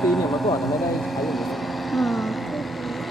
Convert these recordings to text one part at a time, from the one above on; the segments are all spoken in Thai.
ฟิล์มอย่างเมื่อก่อนไม่ได้ใช้อย่างนี้อืม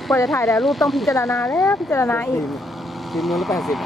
กว่าจะถ่ายแต่รูปต้องพิจารณาแล้วพิจารณาอีก ฟิล์มเงินละแปดสิบ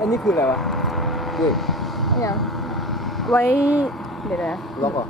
อันนี้คืออะไรวะเฮ้ยอย่างไว้เดี๋ยวนะล็อกเหรอ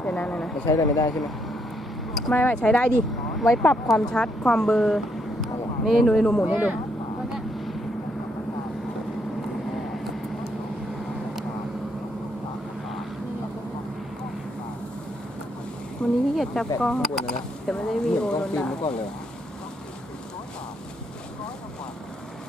เดี๋ยวนะเดี๋ยวนะมันใช้อะไรไม่ได้ใช่ไหมไม่ไม่ใช้ได้ดิ ไว้ปรับความชัดความเบลอร์เอาเหรอนี่หนูหนูหมุนให้ดู วันเนี้ย วันนี้ขี้เกียจจับแปะกล้องข้างบนนะนะแต่ไม่ได้เหวีมือนโอกล้องโดนฟิล์มด่าเมื่อก่อนเลย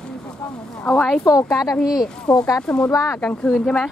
มีใช้กล้องเหรอคะเอาไว้โฟกัสอะพี่ โฟกัสสมมติว่ากลางคืนใช่ไหม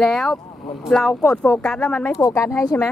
แล้วมันเรากดโฟกัสแล้วมันไม่โฟกัสให้ใช่ไหม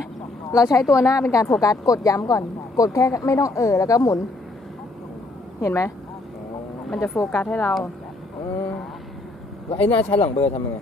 เราใช้ตัวหน้าเป็นการโฟกัสกดย้ำก่อน กดแค่ไม่ต้องเออแล้วก็หมุน เห็นไหมอ๋อมันจะโฟกัสให้เราอืมแล้วไอ้หน้าชั้นหลังเบอร์ทำยังไง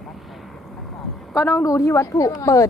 ก็ต้องดูที่วัตถุเปิด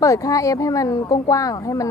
เปิดค่า F ให้มันกว้างๆให้มัน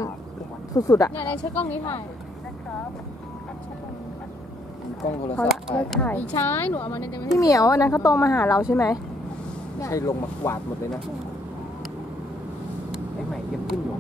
สุดๆอะเนี่ยในใช้กล้องนี้ถ่ายกล้องโทรพอศัพละท์เลิกถ่ายอีใช้หนูเอามาเนี่ยจะไม่พี่เหมียวอันนั้นเขาโตมาหาเราใช่ไหมใช่ลงมากวาดหมดเลยนะไอ้ใหม่ยังขึ้นอยู่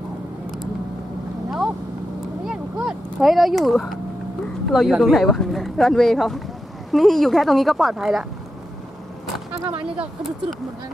แล้วไม่อยากหนูขึ้นเฮ้ยเราอยู่ เราอยู่ตรงไหนวะรันเวย์เขา นี่อยู่แค่ตรงนี้ก็ปลอดภัยละถ้าทำอันนี้ก็กระดุกกระดุกเหมือนกัน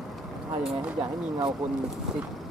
ถ้ายังไงให้อยากให้มีเงาคนติดเ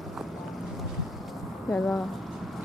ดี๋ยวรอ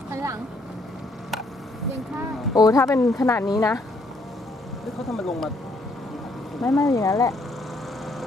อันหลังเรียงข้างโอ้ถ้าเป็นขนาดนี้นะหรือเขาทำมันลงมาไม่ไม่อย่างนั้นแหละ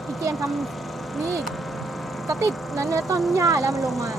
พี่เกียนทำนี่ก็ติดนั้นเนื้อต้นหญ้าแล้วมันลงมา